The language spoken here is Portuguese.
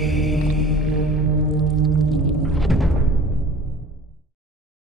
Amém.